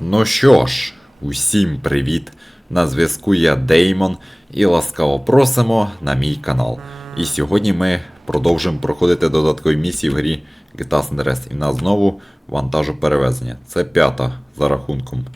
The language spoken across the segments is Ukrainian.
Ну що ж, усім привіт! На зв'язку я Деймон і ласкаво просимо на мій канал. І сьогодні ми продовжимо проходити додаткові місії в грі GTA San. І в нас знову вантажоперевезення. Це п'ята за рахунком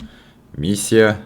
місія.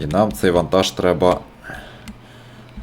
І нам цей вантаж треба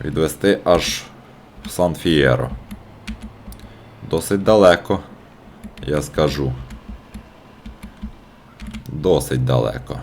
відвести аж в Сан-Фієро. Досить далеко, я скажу. Досить далеко.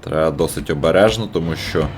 Треба досить обережно, тому що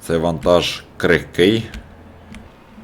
цей вантаж крихкий.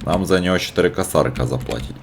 Нам за нього 4 касарка заплатять.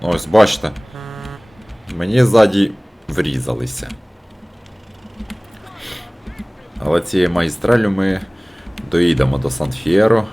Ось, бачите. Мені ззаді врізалися. Але цією магістралю ми доїдемо до Сан-Фієро.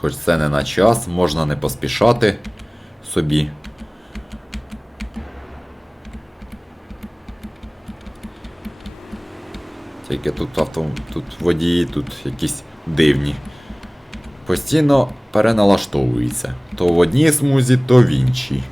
Хоч це не на час, можна не поспішати собі. Тільки тут авто, тут водії, тут якісь дивні. Постійно переналаштовуються. То в одній смузі, то в іншій.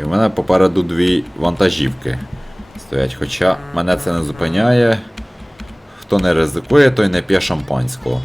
І в мене попереду дві вантажівки стоять. Хоча мене це не зупиняє. Хто не ризикує, той не п'є шампанського.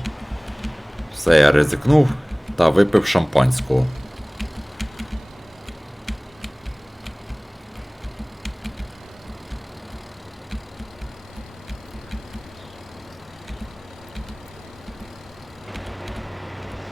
Все, я ризикнув та випив шампанського.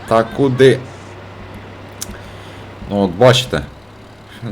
Та куди? Ну от бачите.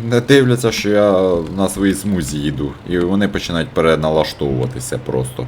Не дивляться, що я на своїй смузі їду. І вони починають переналаштовуватися просто.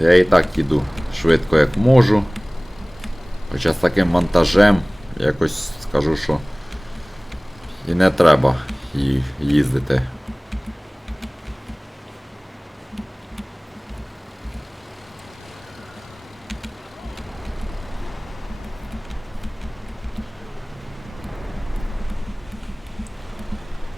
Я і так їду швидко як можу. Хоча з таким монтажем якось скажу, що і не треба їздити.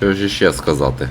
Що ж ще сказати?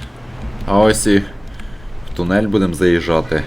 А ось і в тунель будемо заїжджати.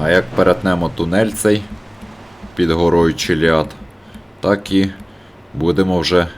А як перетнемо тунель цей під горою Чиліад, так і будемо вже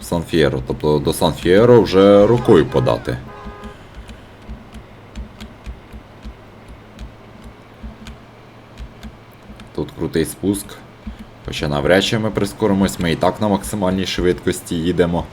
в Сан-Фєро. Тобто до Сан-Фєро вже рукою подати. Тут крутий спуск. Хоча навряд чи ми прискоримось, ми і так на максимальній швидкості їдемо.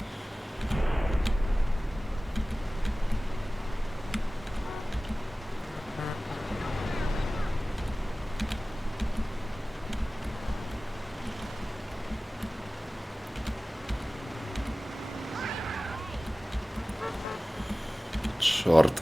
Чорт.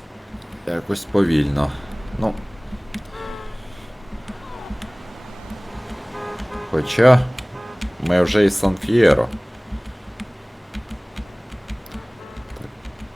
Якось повільно. Ну. Хоча ми вже із Сан-Фієро.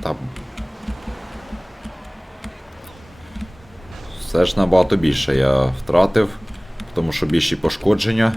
Там. Все ж набагато більше я втратив, тому що більші пошкодження.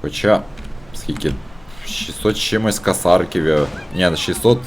Хоча, скільки? 600 з чимось касарків я. Ні, 600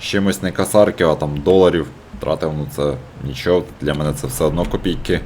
з чимось не касарків, а там доларів втратив, ну це нічого, для мене це все одно копійки.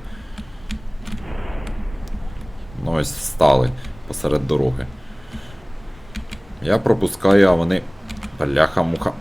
Ну ось стали посеред дороги. Я пропускаю, а вони. Бляха-муха.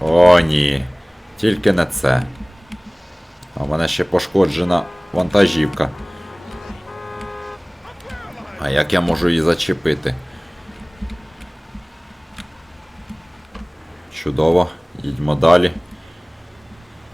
О, ні. Тільки не це. А в мене ще пошкоджена вантажівка. А як я можу її зачепити? Чудово, їдьмо далі.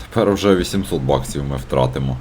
Тепер вже 800 баксів ми втратимо.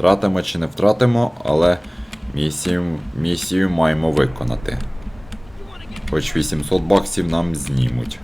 Втратимо чи не втратимо, але Місію, місію маємо виконати. Хоч 800 баксів нам знімуть.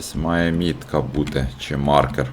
Десь має мітка бути, чи маркер.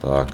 Так.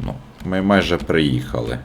Ну, ми майже приїхали.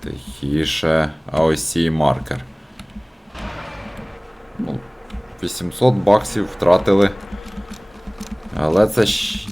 Тихіше, а ось і маркер. Ну, 800 баксів втратили. Але це ж